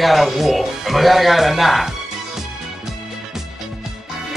gotta walk, and my guy gotta nap.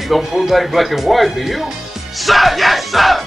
You don't put like black and white, do you? Sir, yes, sir!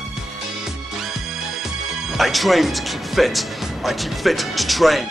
I train to keep fit. I keep fit to train.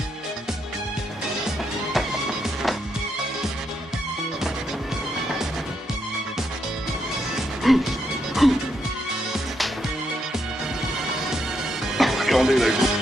Regardez la gauche.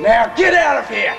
Now get out of here!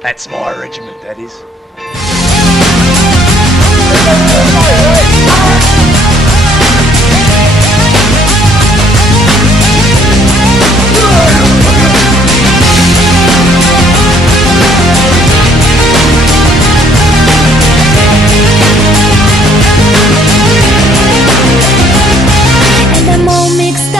That's my regiment, that is.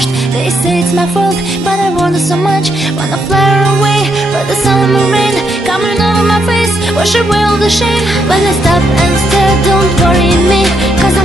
crushed. They say it's my fault, but I wonder so much. Wanna fly away, but the sun and the rain Coming over my face, wash away all the shame When I stop and stare, don't worry me Cause